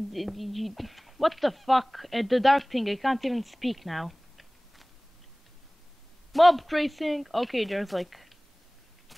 D- d- you- What the fuck? Uh, the dark thing, I can't even speak now. Mob tracing. Okay, there's like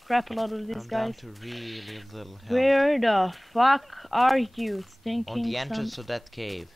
crap a lot of these I'm guys. really. Where the fuck are you, stinking On the son? entrance of that cave.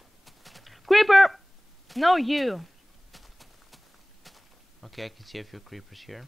Creeper! No, you. Okay, I can see a few creepers here.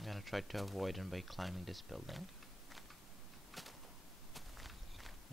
I'm gonna try to avoid them by climbing this building.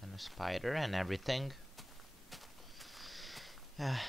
And a spider and everything. Ah.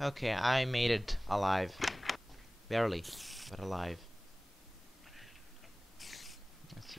okay, I made it alive. Barely, but alive.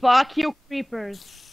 Fuck you, creepers.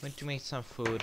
Going to make some food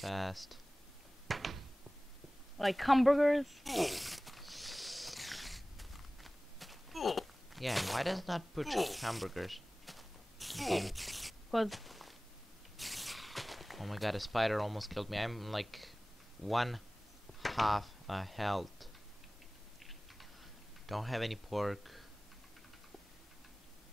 fast. Like hamburgers. Yeah, and why does it not put hamburgers? Cause Oh my god, a spider almost killed me. I'm like one half a health. Don't have any pork.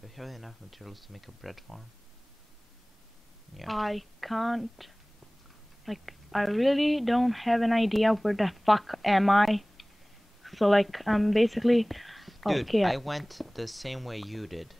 Do have enough materials to make a bread farm? Yeah. I can't. Like, I really don't have an idea where the fuck am I. So, like, I'm basically. Dude, okay, I went the same way you did.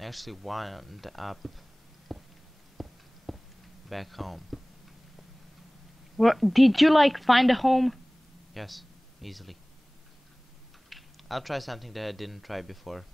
I actually wound up back home. where, did you, like, find a home? Yes, easily. I'll try something that I didn't try before.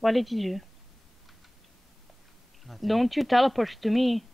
What did you do? Nothing. Don't you teleport to me.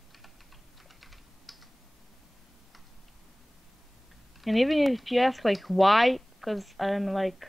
And even if you ask, like, why, because I'm, like,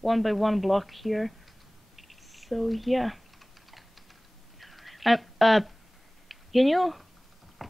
one by one block here. So, yeah. I, uh, can you,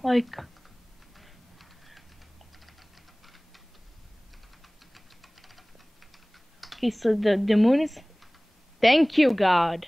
like, okay, so the, the moon is, thank you, God.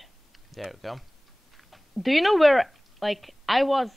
There we go. Do you know where, like, I was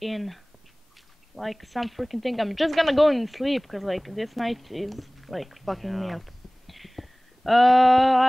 in, like, some freaking thing? I'm just gonna go and sleep, because, like, this night is, like, fucking me up. Uh,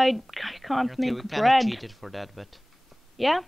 I, I can't Okay, we make of bread. cheated for that, but Yeah?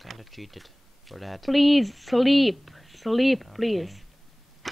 kind of cheated for that. Please, sleep. Sleep, Okay. please.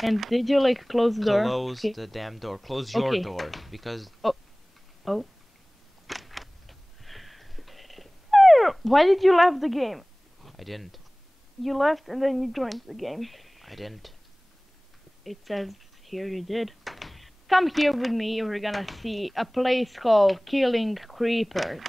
And did you, like, close the door? Close Okay. the damn door. Close your door because Why did you left the game? I didn't. You left and then you joined the game. I didn't. It says here you did. Come here with me. We're gonna see a place called Killing Creepers.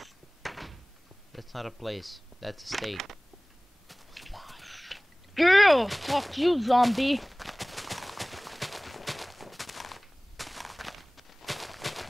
That's not a place. That's a state. Girl, fuck you, zombie.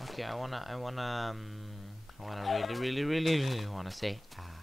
Okay, I wanna, I wanna, um, I wanna really, really, really, really wanna say. Ah.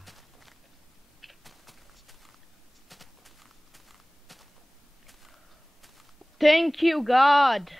Thank you, God.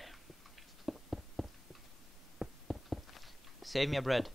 Save me a bread.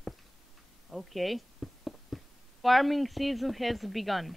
Okay. Farming season has begun.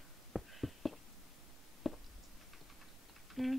Hmm.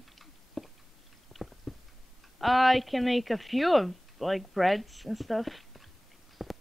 I can make a few of like breads and stuff.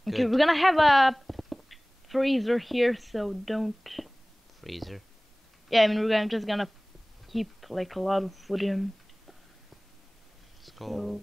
Okay, Good. we're gonna have a freezer here, so don't. Freezer. Yeah, I mean we're gonna just gonna keep like a lot of food in. Let's go.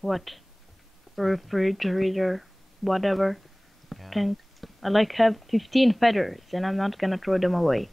What? Refrigerator, whatever. Yeah. Thanks. I like have 15 feathers, and I'm not gonna throw them away.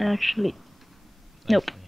Actually, nope. Actually.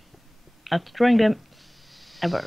not throwing them ever.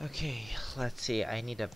Okay, let's see. I need a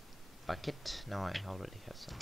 bucket. No, I already have some.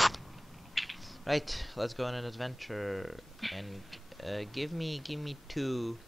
Right, let's go on an adventure and uh, give me, give me two,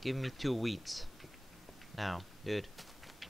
give me two wheats. Now, dude,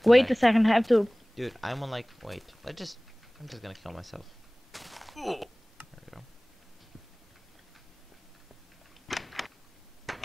Wait Right. a second, I have to. dude, I'm on like, wait, I just, I'm just gonna kill myself. There we go.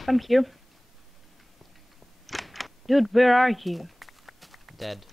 Come here. Dude, where are you? Dead.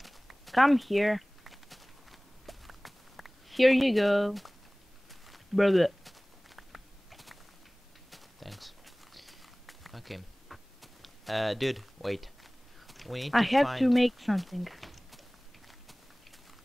Come here. Here you go. Brother. Thanks. Okay. Uh, dude, wait. We need I to have find... to make something.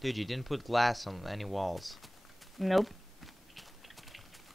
Dude, you didn't put glass on any walls. Nope.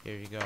Here you go.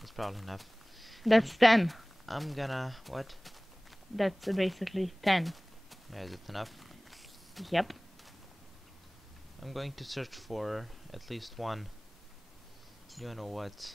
That's probably enough. That's 10. I'm gonna... What? That's basically 10. Yeah, is it enough? Yep. I'm going to search for at least one. You know what?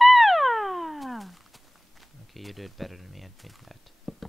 Ah! Okay, you do it better than me, admit that.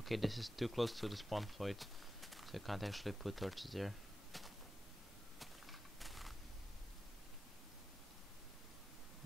Okay, this is too close to the spawn point, so I can't actually put torches there.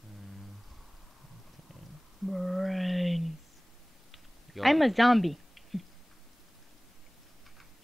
Mm, Brains. yo, I'm a zombie.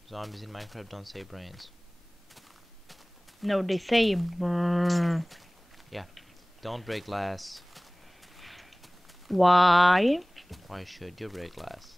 zombies in Minecraft don't say brains. No, they say Yeah. Don't break glass. Why? Why should you break glass?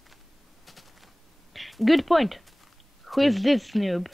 Good point. Who is this noob?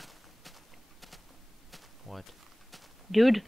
What? Dude,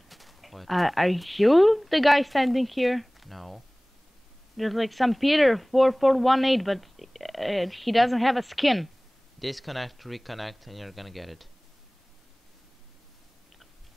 What? uh, are you the guy standing here? There's like some Petar 4418, but uh, he doesn't have a skin. Disconnect, reconnect, and you're gonna get it.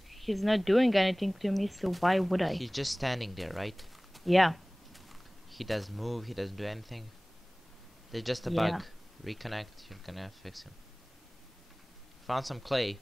He's not doing anything to me, so why would I? He's just standing there, right? Yeah. He doesn't move, he doesn't do anything. There's just a Yeah. bug. Reconnect, you're gonna fix him. Found some clay.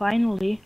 Finally.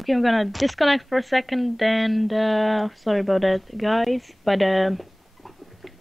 Okay, I'm gonna disconnect for a second and uh, sorry about that, guys. But um,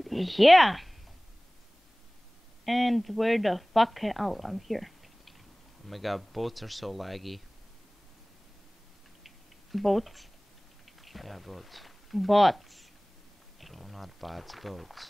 yeah. And where the fuck? Oh, I'm here. Oh my god, boats are so laggy. Boats, Yeah, boats. bots. No, not bots, boats.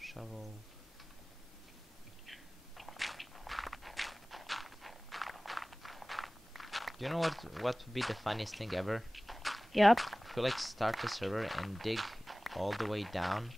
Shovel. You know what? What would be the funniest thing ever? Yep. If you like start the server and dig all the way down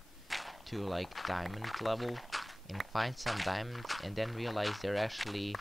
to like diamond level and find some diamonds and then realize they're actually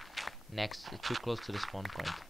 next too close to the spawn point.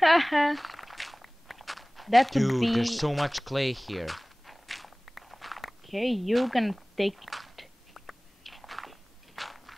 Haha. that would Dude, be there's so much clay here. okay. You can take it.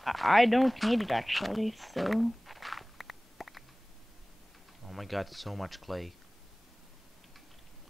I I don't need it actually, so god, so much clay.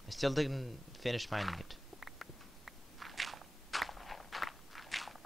I still didn't finish mining it.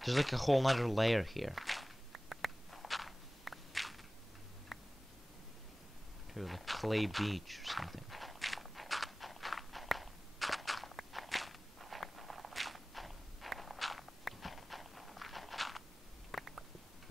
There's like a whole nother layer here. Dude, like clay beach or something.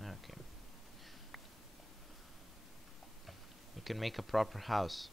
Okay. We can make a proper house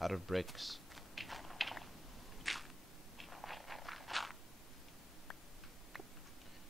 out of bricks.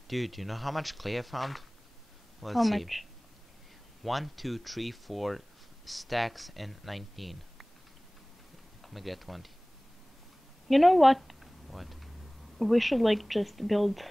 Dude, you know how much clay I found? Let's how see. much? One, two, three, four stacks and 19. I'm gonna get 20. You know what? What? We should like just build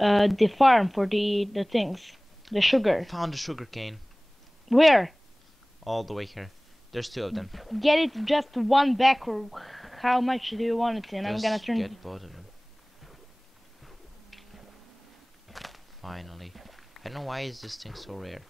uh the farm for the the things, the sugar. Found a sugar cane Where? All the way here. There's two of them. Get it just one back or how much do you want it in? I'm gonna turn get both of them. Finally. I don't know why is this thing so rare.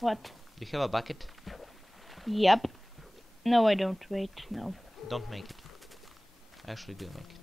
what? Do you have a bucket? Yep. No, I don't. Wait, no. Don't make it. I Actually do make it.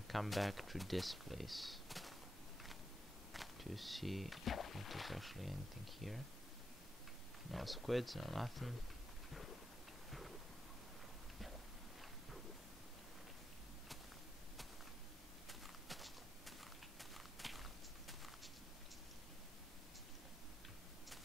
I come back to this place to see if there's actually anything here. No squids, no nothing.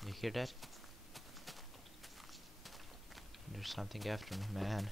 You hear that? There's something after me, man.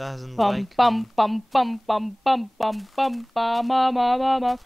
Doesn't Bum like bum me. bum bum bum bum bum bum bum bum bum bum.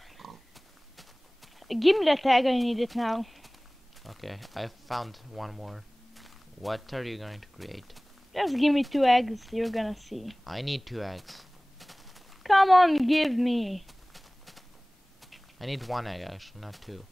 Give me the tag, I need it now. Okay, I found one more. What are you going to create? Just give me two eggs, you're gonna see. I need two eggs. Come on, give me. I need one egg actually, not two.